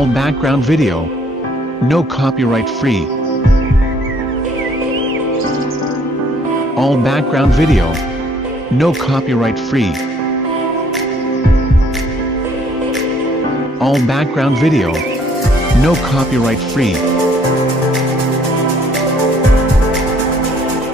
All background video. No copyright free. All background video. No copyright free. All background video. No copyright free.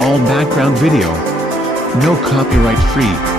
All background video. No copyright free.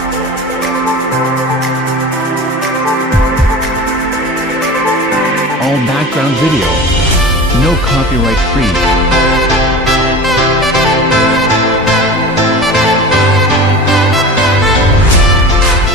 All background video. No copyright free.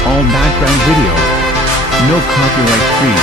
All background video. No copyright free.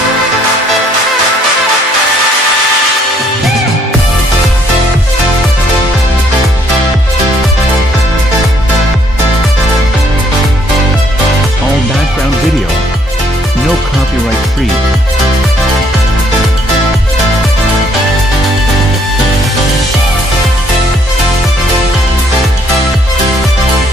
All background video. No copyright free.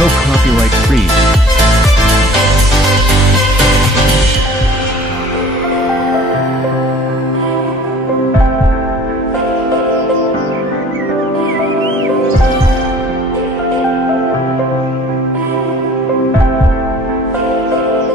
No copyright free.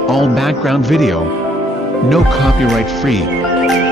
All background video. No copyright free.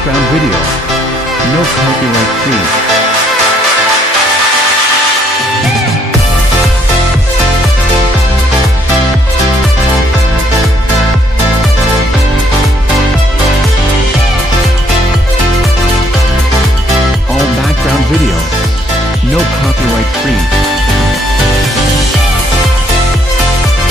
background video. No copyright free.